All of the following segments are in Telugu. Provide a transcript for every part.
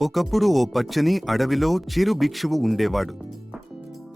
ఒకప్పుడు ఓ పచ్చని అడవిలో చిరు భిక్షువు ఉండేవాడు.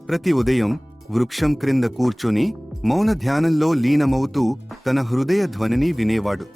ప్రతి ఉదయం వృక్షం క్రింద కూర్చొని మౌన ధ్యానంలో లీనమవుతూ తన హృదయ ధ్వనిని వినేవాడు.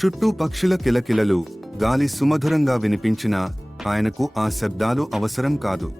చుట్టూ పక్షుల కిలకిలలు గాలి సుమధురంగా వినిపించినా ఆయనకు ఆ శబ్దాలు అవసరం కాదు.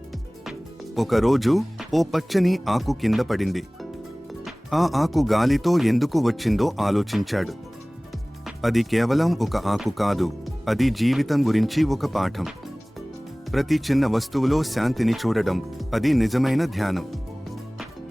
ఒకరోజు ఓ పచ్చని ఆకు కింద పడింది. ఆ ఆకు గాలితో ఎందుకు వచ్చిందో ఆలోచించాడు. అది కేవలం ఒక ఆకు కాదు అది జీవితం గురించి ఒక పాఠం. ప్రతి చిన్న వస్తువులో శాంతిని చూడడం అది నిజమైన ధ్యానం.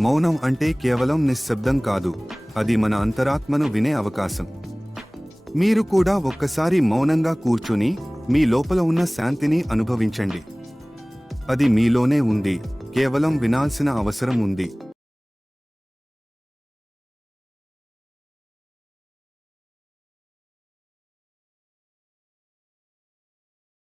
మౌనం అంటే కేవలం నిశ్శబ్దం కాదు అది మన అంతరాత్మను వినే అవకాశం. మీరు కూడా ఒక్కసారి మౌనంగా కూర్చుని మీ లోపల ఉన్న శాంతిని అనుభవించండి. అది మీలోనే ఉంది కేవలం వినాల్సిన అవసరం ఉంది.